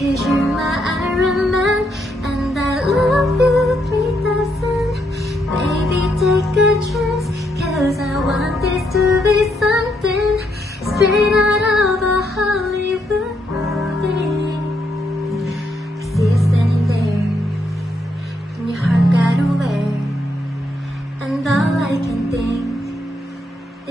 Cause you're my Iron Man. And I love you 3000. Baby, take a chance. Cause I want this to be something straight out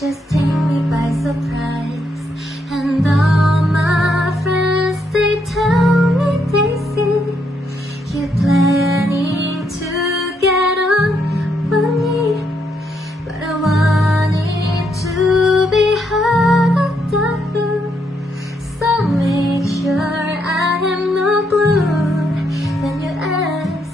Just take me by surprise. And all my friends, they tell me they see you planning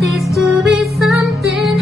this to be something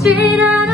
straight out